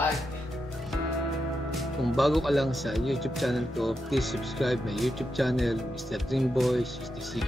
Bye. Kung bago ka lang sa YouTube channel ko, please subscribe my YouTube channel, Mr. Dreamboy66.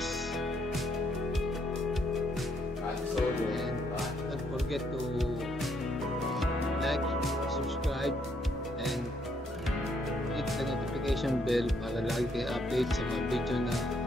And don't forget to like, subscribe, and hit the notification bell para lagi kayo update sa mga video na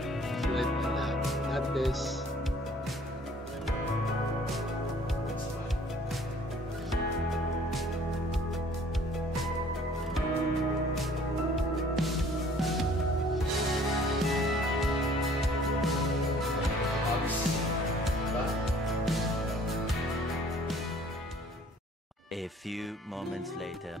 later.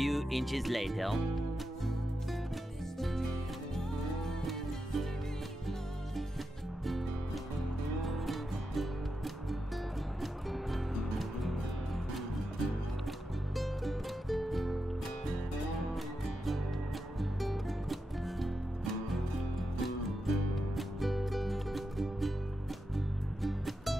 Few inches later.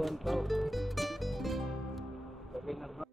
Untuk lebih normal.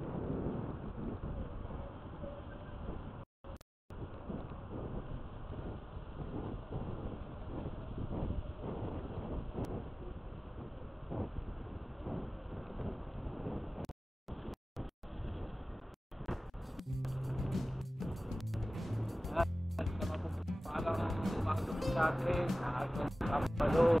sa natin ang ating upload.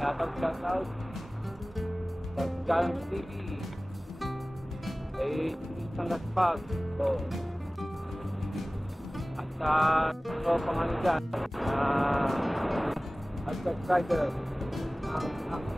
Dapat shout out eh, sa Galang TV ay isang laspag ko. At sa so, pangalitan na uh, at subscriber ang, ah, ang ah,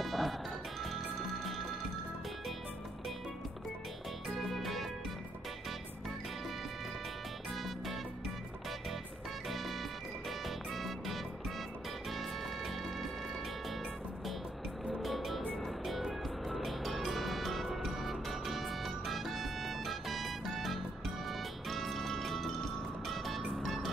Ha ha ha.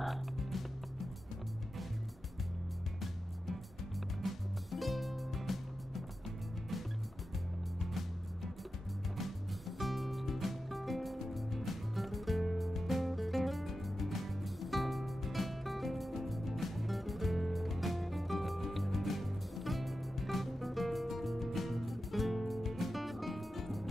さ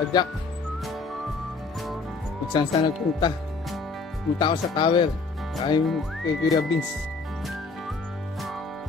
Padyak. Kung saan saan nagpunta. Punta ako sa tower. Kaya kay Kuya Vince.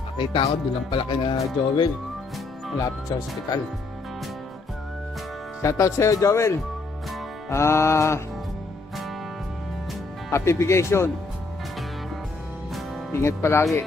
Nakita ko, doon lang pala kina Joel. Malapit sa hospital. Shoutout sa'yo, Joel. Ah... happy vacation. Ingat palagi.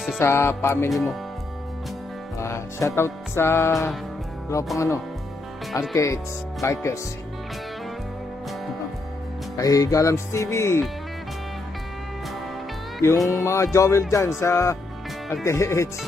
Isa sa family mo. Ah, shoutout sa tropang ano, RKH Bikers. Kay Galams TV. Yung mga Joel dyan sa RKH.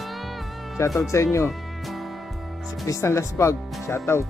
Shoutout sa inyo. Si Tristan Lasbag. Shoutout.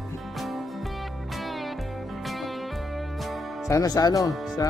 Sana sa ano, sa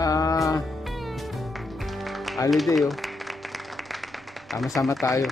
holiday oh. Sama-sama tayo.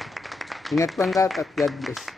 Ingat lang lahat at God bless.